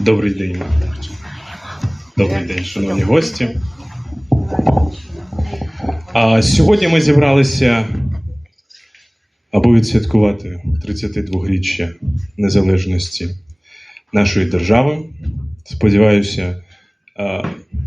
Добрий день. Добрий день, шановні гості. А сьогодні ми зібралися, аби відсвяткувати 32-річчя незалежності нашої держави. Сподіваюся,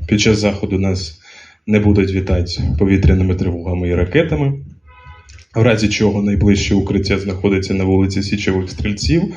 під час заходу нас не будуть вітати повітряними тривогами і ракетами, в разі чого найближче укриття знаходиться на вулиці Січових Стрільців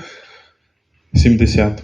70.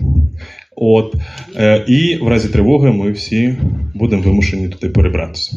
От, е, і в разі тривоги ми всі будемо вимушені туди перебратися.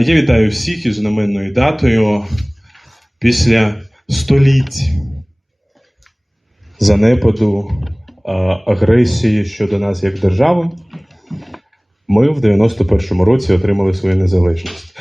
Я вітаю всіх із знаменною датою після століть занепаду агресії щодо нас як держави. Ми в 91-му році отримали свою незалежність.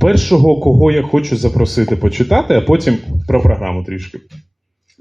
Першого, кого я хочу запросити почитати, а потім про програму трішки.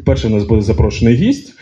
Перший у нас буде запрошений гість.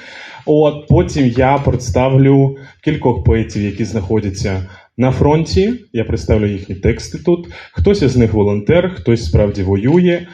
От потім я представлю кількох поетів, які знаходяться на фронті. Я представлю їхні тексти тут. Хтось із них волонтер, хтось справді воює.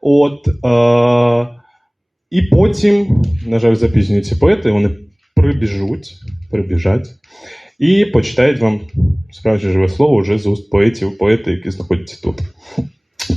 От, е- і потім, на жаль, запізнюються поети, вони прибіжуть, прибіжать і почитають вам справді живе слово вже з уст поетів, поети, які знаходяться тут.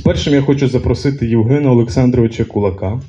Першим я хочу запросити Євгена Олександровича Кулака.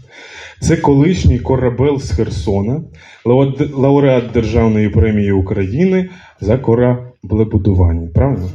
Це колишній корабель з Херсона, лауд- лауреат Державної премії України за кораблебудування. Правильно?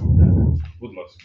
Будь ласка.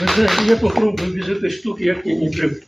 Вы знаете, я попробую без этой штуки, я к ней не привык.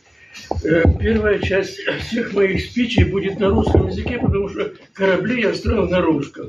Э, Первая часть всех моих спичей будет на русском языке, потому что корабли я строил на русском,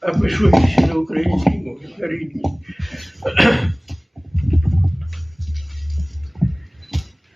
а пишу вещи на украинском, может, на рідній.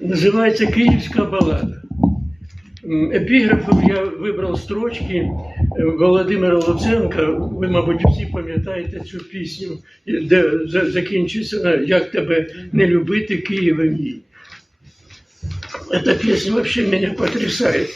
Називається Київська балада. Епіграфом я вибрав строчки е, Володимира Луценка. Ви, мабуть, всі пам'ятаєте цю пісню, де за- закінчується як тебе не любити, Києве мій. Эта песня вообще меня потрясает.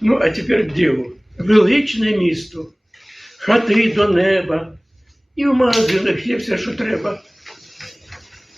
Ну, а тепер к делу. Величне місто, хати до неба, і в магазинах є все, що треба.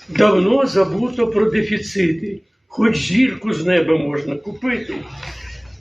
Давно забуто про дефіцити, хоч зірку з неба можна купити.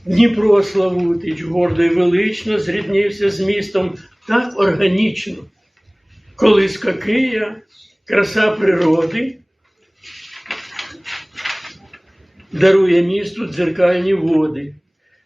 Дніпро Славутич гордо і велично зріднився з містом так органічно. Колиска Кия, краса природи, дарує місту дзеркальні води.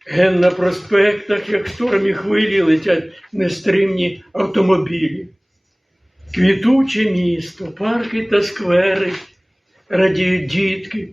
Ген на проспектах, як штормі хвилі, летять нестримні автомобілі. Квітуче місто, парки та сквери, радіють дітки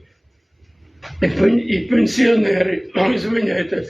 і пенсіонери. Звиняйте,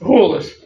голос.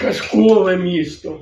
Казкове місто,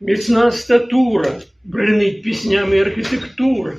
міцна статура, бренить піснями архітектура.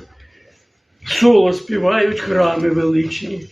Соло співають храми величні,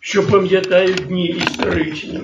що пам'ятають дні історичні.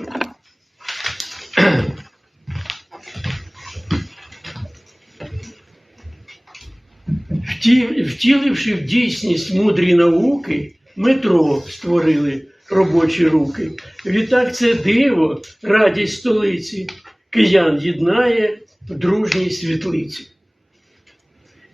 Втіливши в дійсність мудрі науки, метро створили робочі руки. Відтак це диво, радість столиці, киян єднає в дружній світлиці.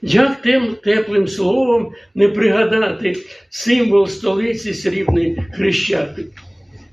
Як тим теплим словом не пригадати символ столиці срібний хрещатик?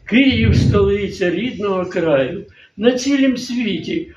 Київ столиця рідного краю, на цілім світі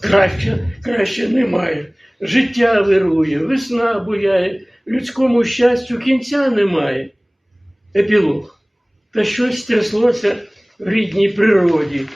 краще, краще немає. Життя вирує, весна буяє, людському щастю кінця немає. Епілог. Та щось тряслося в рідній природі.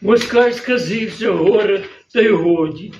Москаль сказився горе та й годі.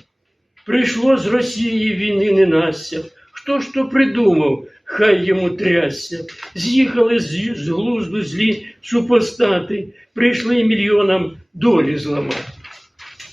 Прийшло з Росії війни ненастя. Хто ж то придумав, хай йому трясся. З'їхали з, з глузду злі супостати, прийшли мільйонам долі зламати.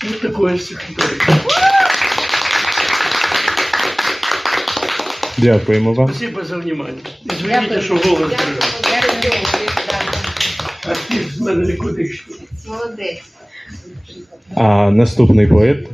Вот такое стихотворение. Дякуємо вам. Спасибо за внимание. Извините, що голос дрожав. А з мене нікудишній. Молодець. А наступний поет,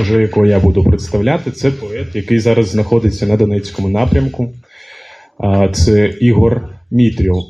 уже якого я буду представляти, це поет, який зараз знаходиться на Донецькому напрямку. Це Ігор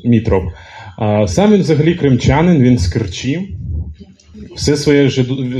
Мітров. Сам він взагалі кримчанин, він з Керчі. Все своє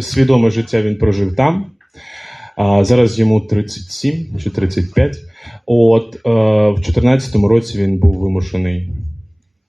свідоме життя він прожив там. А зараз йому 37 чи 35. От е, в 2014 році він був вимушений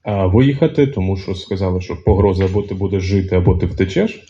а, виїхати, тому що сказали, що погроза або ти будеш жити, або ти втечеш.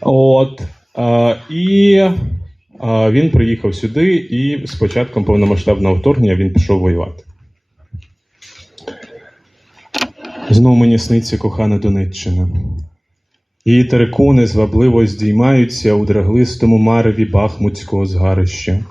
От. А, і а, він приїхав сюди, і з початком повномасштабного вторгнення він пішов воювати. Знов мені сниться кохана Донеччина. Її терикони звабливо здіймаються у драглистому мареві бахмутського згарища.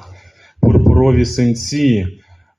Пурпурові синці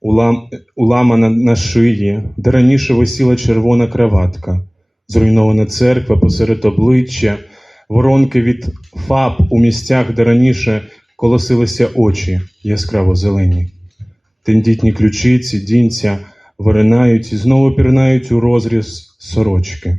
улам, уламана на шиї, де раніше висіла червона краватка, зруйнована церква посеред обличчя, воронки від фаб у місцях, де раніше колосилися очі яскраво зелені. Тендітні ключиці, дінця виринають і знову пірнають у розріз сорочки,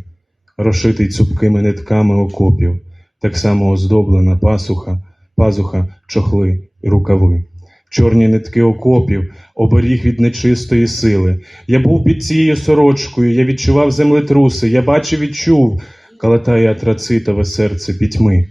розшитий цупкими нитками окопів, так само оздоблена пасуха, пазуха, чохли і рукави. Чорні нитки окопів, оберіг від нечистої сили. Я був під цією сорочкою, я відчував землетруси, я бачив і чув, калатає атрацитове серце пітьми.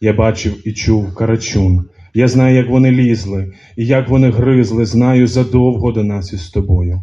Я бачив і чув карачун. Я знаю, як вони лізли, і як вони гризли, знаю задовго до нас із тобою.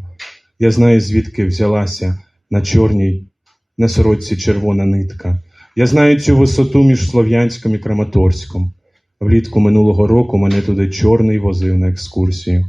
Я знаю, звідки взялася на чорній на сорочці червона нитка. Я знаю цю висоту між Слов'янськом і Краматорськом. Влітку минулого року мене туди чорний возив на екскурсію.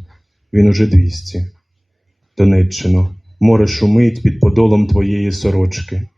Він уже 200. Донеччино, море шумить під подолом твоєї сорочки.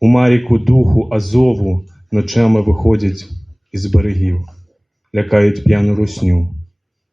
У маріку духу Азову ночами виходять із берегів, лякають п'яну русню,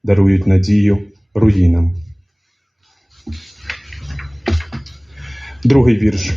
дарують надію руїнам. Другий вірш.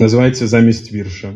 Називається Замість вірша.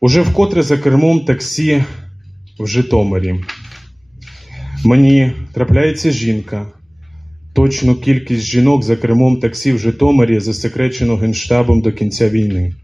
Уже вкотре за кермом таксі в Житомирі. Мені трапляється жінка. Точну кількість жінок за кермом таксі в Житомирі засекречено Генштабом до кінця війни.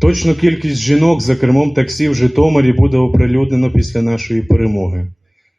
Точну кількість жінок за кермом таксі в Житомирі буде оприлюднено після нашої перемоги.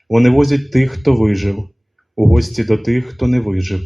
Вони возять тих, хто вижив, у гості до тих, хто не вижив.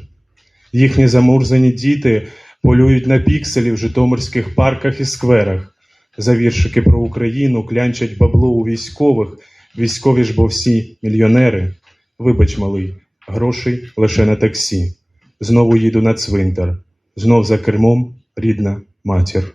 Їхні замурзані діти полюють на пікселі в житомирських парках і скверах. За віршики про Україну клянчать бабло у військових, військові ж бо всі мільйонери. Вибач, малий, грошей лише на таксі. Знову їду на цвинтар, знов за кермом рідна матір.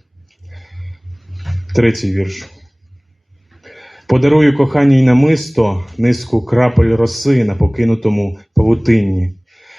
Третій вірш. Подарую коханій намисто низку крапель роси на покинутому павутинні.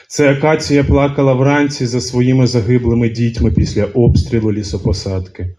Це акація плакала вранці за своїми загиблими дітьми після обстрілу лісопосадки.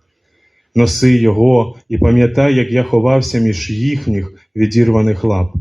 Носи його і пам'ятай, як я ховався між їхніх відірваних лап,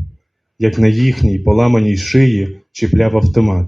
як на їхній поламаній шиї чіпляв автомат,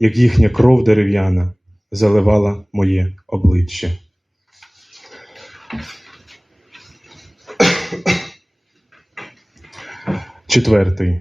як їхня кров дерев'яна заливала моє обличчя. Четвертий.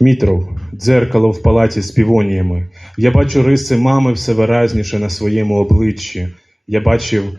Мітров, дзеркало в палаті з півоніями. Я бачу риси мами все виразніше на своєму обличчі. Я бачив,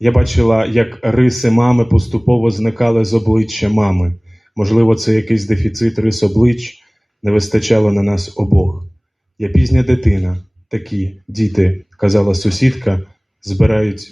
я бачила, як риси мами поступово зникали з обличчя мами. Можливо, це якийсь дефіцит рис облич не вистачало на нас обох. Я пізня дитина, такі діти, казала сусідка, збирають,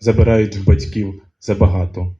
забирають в батьків забагато.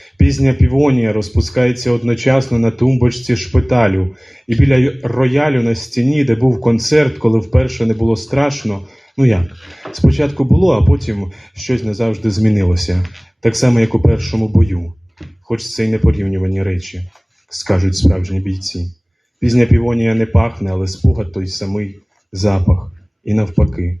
Пізня півонія розпускається одночасно на тумбочці шпиталю, і біля роялю на стіні, де був концерт, коли вперше не було страшно. Ну як? Спочатку було, а потім щось назавжди змінилося, так само, як у першому бою. Хоч це й не порівнювані речі, скажуть справжні бійці. Пізня півонія не пахне, але спогад той самий запах, і навпаки.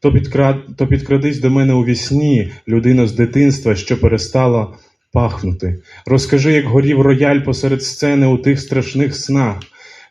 То, підкрад... то підкрадись до мене у вісні, людина з дитинства, що перестала пахнути. Розкажи, як горів рояль посеред сцени у тих страшних снах,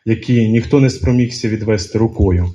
які ніхто не спромігся відвести рукою.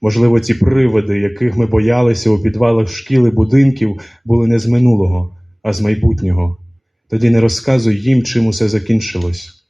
Можливо, ті привиди, яких ми боялися у підвалах шкіл і будинків, були не з минулого, а з майбутнього. Тоді не розказуй їм, чим усе закінчилось.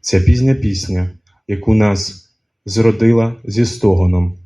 Ця пізня пісня, яку нас зродила зі стогоном,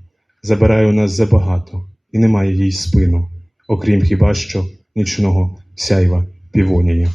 забирає у нас забагато і немає їй спину, окрім хіба що нічного сяйва півонії.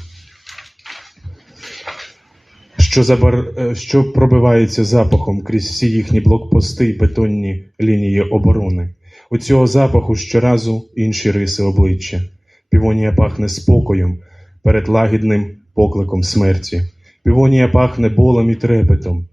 Що, забар... е, що пробивається запахом крізь всі їхні блокпости й бетонні лінії оборони. У цього запаху щоразу інші риси обличчя. Півонія пахне спокоєм перед лагідним покликом смерті. Півонія пахне болем і трепетом,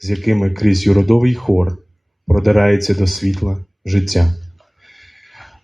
з якими крізь юродовий хор продирається до світла життя.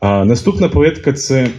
А, наступна поетка це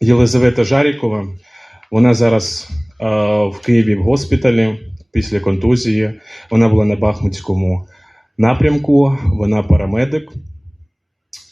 Єлизавета Жарікова. Вона зараз а, в Києві в госпіталі після контузії. Вона була на Бахмутському напрямку, вона парамедик.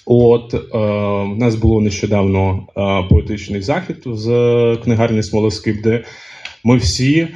От е, у нас було нещодавно е, поетичний захід з е, книгарні Смолоскип, де ми всі е,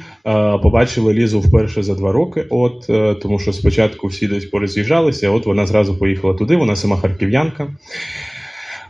побачили Лізу вперше за два роки. От е, тому що спочатку всі десь пороз'їжджалися, от вона зразу поїхала туди, вона сама харків'янка.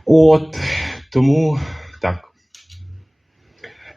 От тому так.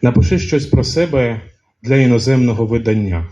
Напиши щось про себе для іноземного видання,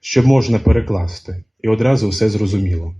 щоб можна перекласти, і одразу все зрозуміло.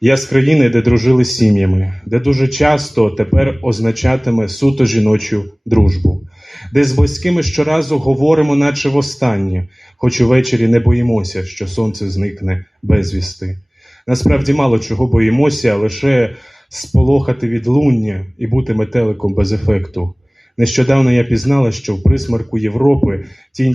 Я з країни, де дружили сім'ями, де дуже часто тепер означатиме суто жіночу дружбу, де з близькими щоразу говоримо, наче востаннє, хоч увечері не боїмося, що сонце зникне безвісти. Насправді мало чого боїмося, лише сполохати відлуння і бути метеликом без ефекту. Нещодавно я пізнала, що в присмерку Європи тінь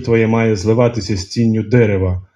твоя має зливатися з тінню дерева,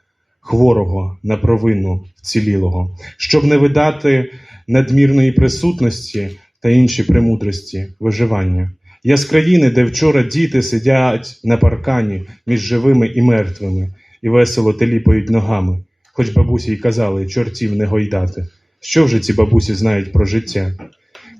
хворого на провину вцілілого, щоб не видати надмірної присутності та інші премудрості виживання. Я з країни, де вчора діти сидять на паркані між живими і мертвими і весело теліпають ногами, хоч бабусі й казали чортів не гойдати. Що вже ці бабусі знають про життя?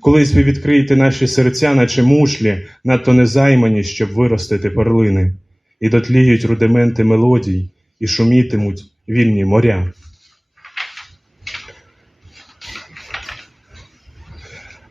Колись ви відкриєте наші серця, наче мушлі, надто незаймані, щоб виростити перлини, і дотліють рудименти мелодій, і шумітимуть вільні моря.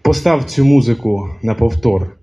Постав цю музику на повтор,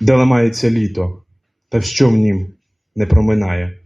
де ламається літо, та що в нім не проминає.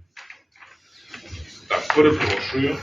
Так, перепрошую.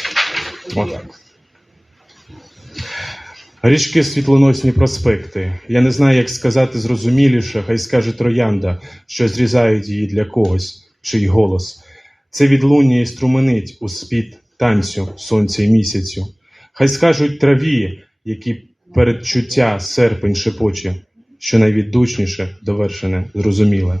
Річки світлоносні проспекти. Я не знаю, як сказати зрозуміліше, хай скаже троянда, що зрізають її для когось, чий голос. Це відлуння і струменить у спід танцю, сонця й місяцю. Хай скажуть траві, які передчуття серпень шепоче, що найвіддучніше, довершене, зрозуміле.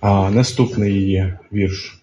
А наступний її вірш.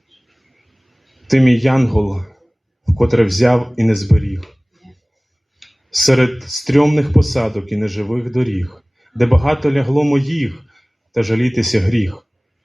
Ти мій янгол, вкотре взяв і не зберіг. Серед стрьомних посадок і неживих доріг, де багато лягло моїх, та жалітися гріх,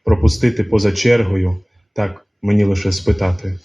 пропустити поза чергою, так мені лише спитати.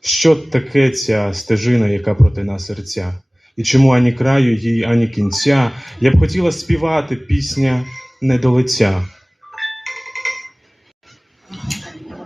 Що таке ця стежина, яка протина серця? І чому ані краю їй, ані кінця? Я б хотіла співати пісня не до лиця.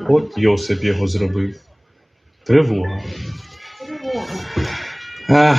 От Йосип його зробив. Тривога. Ах,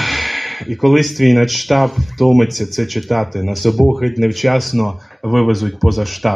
і колись твій начштаб втомиться це читати, нас обох геть невчасно вивезуть поза штаб.